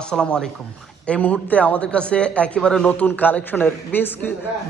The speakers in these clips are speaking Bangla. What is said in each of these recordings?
আসসালামু আলাইকুম। এই মুহূর্তে আমাদের কাছে একেবারে নতুন কালেকশনের বেশ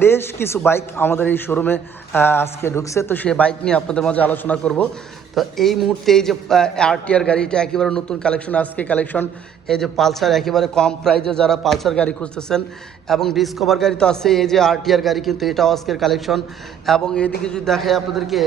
বেশ কিছু বাইক আমাদের এই শোরুমে আজকে ঢুকছে। তো সেই বাইক নিয়ে আপনাদের মাঝে আলোচনা করব। তো এই মুহূর্তে এই যে আরটিআর গাড়িটা একেবারে নতুন কালেকশন, আজকে কালেকশন। এই যে পালসার একেবারে কম প্রাইজে যারা পালসার গাড়ি খুঁজতেছেন এবং ডিসকভার গাড়ি তো আছে এই যে আরটিআর গাড়ি কিন্তু এটাও আজকের কালেকশন। এবং এদিকে যদি দেখাই আপনাদেরকে,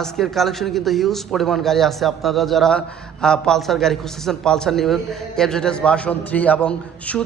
আজকের কালেকশনে কিন্তু হিউজ পরিমাণ গাড়ি আছে। আপনারা যারা পালসার গাড়ি খুঁজতেছেন, Pulsar new FZS version three এবং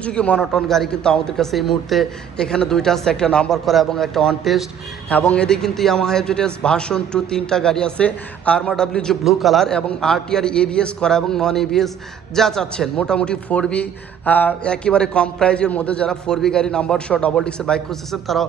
সুজুকি মনোটন গাড়ি কিন্তু আমাদের কাছে এই মুহূর্তে এখানে দুইটা আছে, একটা নাম্বার করা এবং একটা অন টেস্ট এবং এদিকে কিন্তু ইয়ামাহা এফজেডএস ভার্সন টু তিনটা গাড়ি আছে আরমা ডাব্লিউ যে ব্লু কালার এবং আরটিআর এবিএস করা এবং নন এবিএস যা চাচ্ছেন। মোটামুটি ফোর বি একেবারে কম প্রাইজের মধ্যে যারা ফোর বি গাড়ি নাম্বার সহ ডবল ডিক্সের বাইক খুঁজতেছেন তারা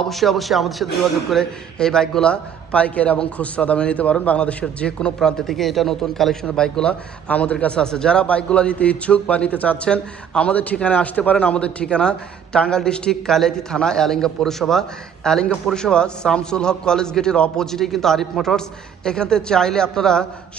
অবশ্যই অবশ্যই আমাদের সাথে যোগাযোগ করে এই বাইকগুলা পাইকারি এবং খুচরা দামে নিতে পারেন বাংলাদেশের যে কোনো প্রান্ত থেকে। এটা নতুন কালেকশনের বাইকগুলো আমাদের কাছে আছে। যারা বাইকগুলো নিতে ইচ্ছুক বা নিতে চাচ্ছেন, আমাদের ঠিকানায় আসতে পারেন। আমাদের ঠিকানা টাঙ্গাইল ডিস্ট্রিক্ট, কালিয়াতি থানা অ্যালিঙ্গা পৌরসভা। অ্যালিঙ্গা পৌরসভা, শামসুল হক কলেজ গেটের অপোজিটে কিন্তু আরিফ মোটরস। এখান থেকে চাইলে আপনারা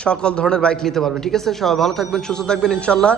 সকল ধরনের বাইক নিতে পারবেন। ঠিক আছে? সবাই ভালো থাকবেন, সুস্থ থাকবেন ইনশাল্লাহ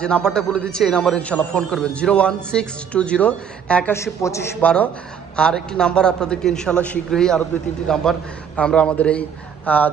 যে নাম্বারটা বলে দিচ্ছি, এই নাম্বারে ইনশাল্লাহ ফোন করবেন। Zero one six two zero একাশি পঁচিশ বারো। আর একটি নাম্বার আপনাদেরকে ইনশাল্লাহ শীঘ্রই আরও দুই, তিনটি নাম্বার আমরা আমাদের এই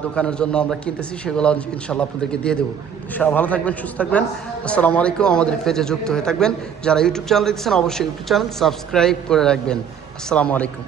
দোকানের জন্য আমরা কিনতেছি, সেগুলো ইনশাল্লাহ আপনাদেরকে দিয়ে দেবো। সবাই ভালো থাকবেন, সুস্থ থাকবেন। আসসালামু আলাইকুম, আমাদের পেজে যুক্ত হয়ে থাকবেন। যারা ইউটিউব চ্যানেল দেখছেন অবশ্যই ইউটিউব চ্যানেল সাবস্ক্রাইব করে রাখবেন। আসসালামু আলাইকুম।